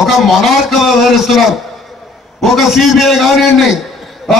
ఒక మొనార్క్ వ్యవహరిస్తున్నారు. ఒక సిబిఐ కానివ్వండి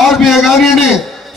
ఆర్బీఐ కానివ్వండి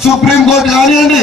సుప్రీంకోర్టు కానివ్వండి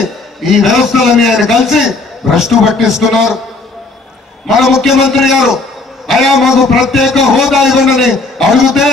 ఈ వ్యవస్థలన్నీ ఆయన కలిసి భ్రష్టు పట్టిస్తున్నారు. మన ముఖ్యమంత్రి గారు అయ్యా మాకు ప్రత్యేక హోదా ఇవ్వండి అడిగితే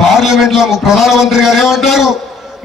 పార్లమెంట్లో ప్రధానమంత్రి గారు ఏమంటారు?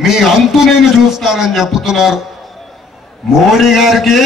మీ అంతు నేను చూస్తానని చెప్తున్నారు. మోడీ గారికి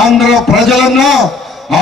ఆంధ్ర ప్రజలన్నా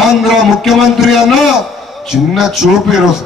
ఆంధ్ర ముఖ్యమంత్రి అన్నా చిన్న చూపు ఈరోజు.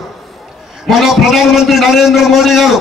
మన ప్రధానమంత్రి నరేంద్ర మోడీ గారు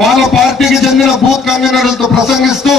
వాళ్ళ పార్టీకి చెందిన బూత్ కన్వీనర్లతో ప్రసంగిస్తూ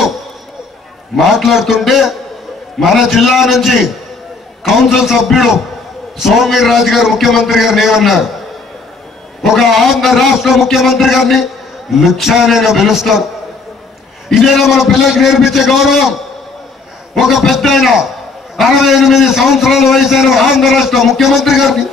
మాట్లాడుతుంటే మన జిల్లా నుంచి కౌన్సిల్ సభ్యుడు సోమవీర్ రాజు గారు ముఖ్యమంత్రి గారిని ఏమన్నారు ఒక ఆంధ్ర రాష్ట్ర ముఖ్యమంత్రి గారిని లుచ్చానేగా పిలుస్తారు. ఇదేనా మన పిల్లలకు నేర్పించే గౌరవం? ఒక పెద్ద అరవై ఎనిమిది సంవత్సరాల వయసు ఆంధ్ర రాష్ట్ర ముఖ్యమంత్రి గారిని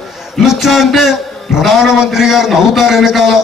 లుచ్చా అంటే ప్రధానమంత్రి గారు నవ్వుతారు వెనకాల.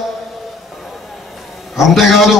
అంతేకాదు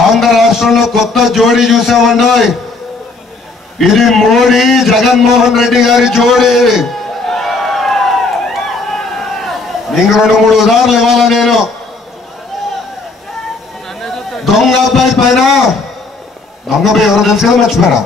ఆంధ్ర రాష్ట్రంలో కొత్త జోడీ చూసామండి. ఇది మోడీ జగన్మోహన్ రెడ్డి గారి జోడీ. మీకు రెండు మూడు ఉదాహరణలు ఇవ్వాలా నేను? దొంగ అబ్బాయి పైన. దొంగ అబ్బాయి ఎవరు తెలుసు కదా మర్చిపోయారా?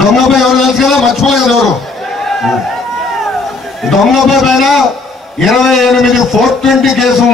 దొంగ అబ్బాయి ఎవరు తెలుసు కదా మర్చిపోలేదు ఎవరు? దొంగ పైన ఇరవై ఎనిమిది ఫోర్ ట్వంటీ కేసు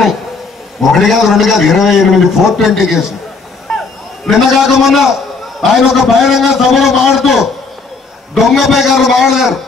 ఒకటి కాదు రెండు కాదు ఇరవై ఎనిమిది ఫోర్ ట్వంటీ కేసు నిన్న కాక మొన్న ఆయన ఒక బహిరంగ సభలో మాడుతూ దొంగపై గారు మాట్లాడారు.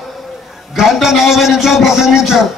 గంట నలభై నిమిషాలు ప్రసంగించారు.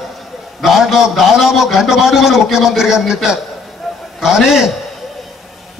దాంట్లో దాదాపు గంట పాటు మన ముఖ్యమంత్రి గారు నెట్టారు కానీ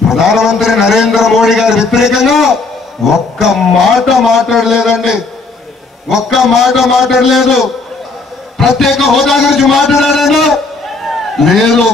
ప్రధానమంత్రి నరేంద్ర మోడీ గారి వ్యతిరేకంగా ఒక్క మాట మాట్లాడలేదండి. ఒక్క మాట మాట్లాడలేదు. ప్రత్యేక హోదా గురించి మాట్లాడారేనా లేదు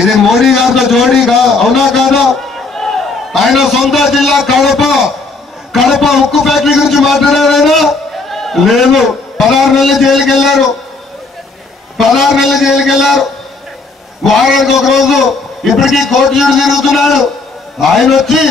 ఇది మోడీ గారితో జోడీ అవునా కాదా? ఆయన సొంత జిల్లా కడప కడప ఉక్కు ఫ్యాక్టరీ గురించి మాట్లాడారైనా లేదు పదహారు నెలలు జైలుకి వెళ్ళారు. పదహారు నెలలు జైలుకి వెళ్ళారు. వారానికి ఒక రోజు ఇప్పటికీ కోర్టు చూడు తిరుగుతున్నాడు. ఆయన వచ్చి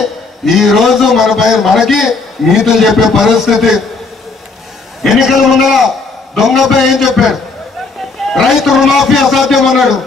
ఈ రోజు మన మనకి నీతులు చెప్పే పరిస్థితి. ఎన్నికల ముందర దొంగపై ఏం చెప్పాడు రైతు రుణమాఫీ అసాధ్యం అన్నాడు.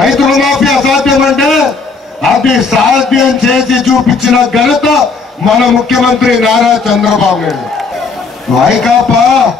రైతు రుణమాఫీ అసాధ్యం అంటే అది సాధ్యం చేసి చూపించిన ఘనత మన ముఖ్యమంత్రి నారా చంద్రబాబు నాయుడు. వైకాపా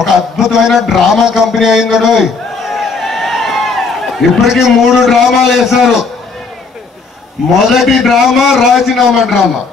ఒక అద్భుతమైన డ్రామా కంపెనీ అయిందడు ఇప్పటికీ మూడు డ్రామాలు వేశారు. మొదటి డ్రామా రాజీనామా డ్రామా.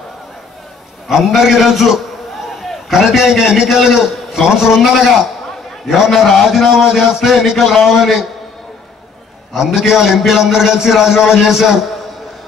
అందరికీ తెలుసు. కరెక్ట్గా ఇంకా ఎన్నికలు సంవత్సరం ఉందనగా ఏమన్నా రాజీనామా చేస్తే ఎన్నికలు రావని అందుకే వాళ్ళు ఎంపీలు అందరు కలిసి రాజీనామా చేశారు.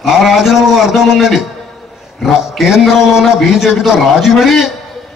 ఆ రాజీనామాకు అర్థం ఉందండి. రా- కేంద్రంలో ఉన్న బీజేపీతో రాజీపడి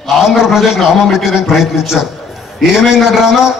ఆంధ్ర ప్రజలకు నామం పెట్టేందుకు ప్రయత్నించారు. ఏమైందా డ్రామా?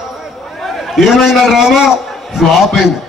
ఏమైందా డ్రామా? ఫ్లాప్ అయింది.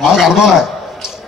మాకు అర్థంలే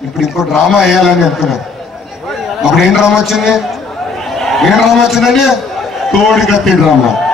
ఇప్పుడు ఇంకో డ్రామా వేయాలని అనుకున్నారు. అప్పుడు ఏం డ్రామా వచ్చింది? ఏం డ్రామా వచ్చిందండి? తోడి కత్తి డ్రామా.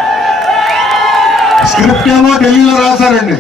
స్క్రిప్ట్ ఏమో ఢిల్లీలో రాశారండి.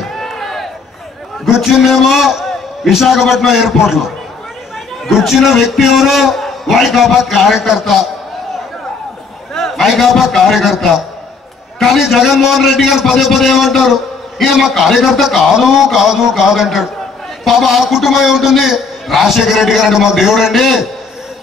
గుచ్చిందేమో విశాఖపట్నం ఎయిర్పోర్ట్లో గుచ్చిన వ్యక్తి ఎవరు? వైకాపా కార్యకర్త. వైకాపా కార్యకర్త. కానీ జగన్మోహన్ రెడ్డి గారు పదే పదే ఏమంటారు? ఇక మా కార్యకర్త కాదు కాదు కాదంటాడు. పాప ఆ కుటుంబం ఏముంటుంది? రాజశేఖర రెడ్డి గారు అంటే మాకు దేవుడు అండి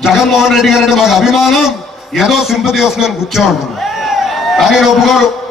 జగన్మోహన్ రెడ్డి గారు అంటే మాకు అభిమానం. ఏదో సింపతి వస్తుందని కూర్చో ఉంటుంది కానీ ఈయన ఒప్పుకోరు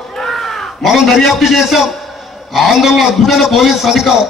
మనం దర్యాప్తు చేశాం. ఆంధ్రలో అద్భుతమైన పోలీస్ అధికారు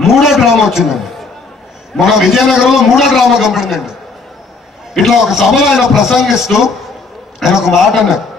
మూడో డ్రామా వచ్చిందండి. మన విజయనగరంలో మూడో డ్రామా కనపడిందండి. ఇట్లా ఒక సభలో ఆయన ప్రసంగిస్తూ ఆయన ఒక మాట అన్నారు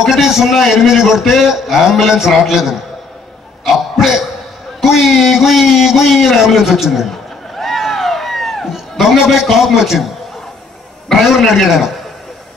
ఒకటి సున్నా ఎనిమిది కొడితే అంబులెన్స్ రావట్లేదండి అప్పుడే కుయ్ కుయ్ కుయ్ అంబులెన్స్ వచ్చిందండి. దొంగపై కోపం వచ్చింది. డ్రైవర్ని అడిగాడు ఆయన.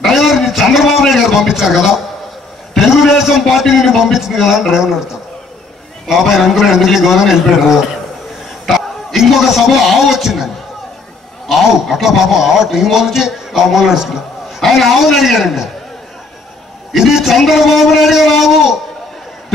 డ్రైవర్ చంద్రబాబు నాయుడు గారు పంపించారు కదా. తెలుగుదేశం పార్టీ నుండి పంపించింది కదా అని డ్రైవర్ని అడుగుతాడు. బాబాయ్ ఆయన ఎందుకు గోదని వెళ్ళిపోయాడు డ్రైవర్ ఇంకొక సభ ఆవు వచ్చిందండి. ఆవు అట్లా పాపం ఆవు ఈ మూల నుంచి ఆ మూల నడుస్తున్నా ఆయన ఆవుని అడిగారండి. ఇది చంద్రబాబు నాయుడు గారు ఆవు.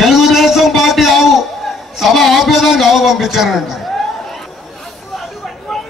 తెలుగుదేశం పార్టీ ఆవు. సభ ఆపేదానికి ఆవు పంపించారంట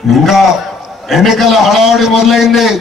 ఇంకా ఎన్నికల హడావుడి మొదలైంది.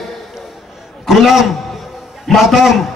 కులం మతం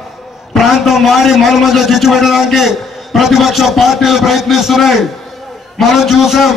ప్రాంతం మారి మన మధ్య చిచ్చు పెట్టడానికి ప్రతిపక్ష పార్టీలు ప్రయత్నిస్తున్నాయి. మనం చూసాం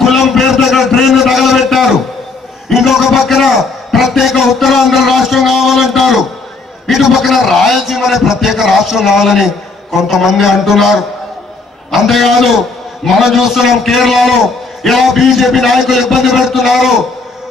కులం పేరుతో ఇక్కడ ట్రైన్లు తగలబెట్టారు. ఇంకొక పక్కన ప్రత్యేక ఉత్తరాంధ్ర రాష్ట్రం కావాలంటారు. ఇటు పక్కన రాయలసీమ అనే ప్రత్యేక రాష్ట్రం కావాలని కొంతమంది అంటున్నారు. అంతేకాదు మనం చూస్తున్నాం కేరళలో ఎలా బీజేపీ నాయకులు ఇబ్బంది పెడుతున్నారు.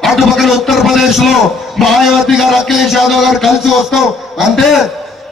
అటుపక్కన ఉత్తరప్రదేశ్లో మాయావతి గారు అఖిలేష్ యాదవ్ గారు కలిసి వస్తాం. అంటే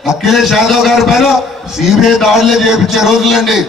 అఖిలేష్ యాదవ్ గారి పైన సిబిఐ దాడులే చేపించే రోజులండి.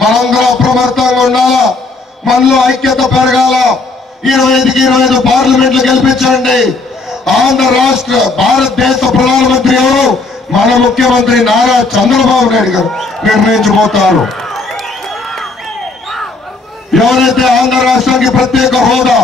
మనందరం అప్రమత్తంగా ఉండాలా? మనలో ఐక్యత పెరగాల? ఇరవై ఐదుకి ఇరవై ఐదు పార్లమెంట్లు గెలిపించండి ఆంధ్ర రాష్ట్ర భారతదేశ ప్రధానమంత్రి ఎవరు? మన ముఖ్యమంత్రి నారా చంద్రబాబు నాయుడు గారు నిర్ణయించబోతారు. ఎవరైతే ఆంధ్ర రాష్ట్రానికి ప్రత్యేక హోదా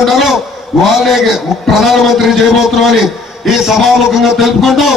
హామీలను వాళ్ళే ప్రధానమంత్రిని చేయబోతున్నామని ఈ సభాముఖంగా తెలుపుకుంటూ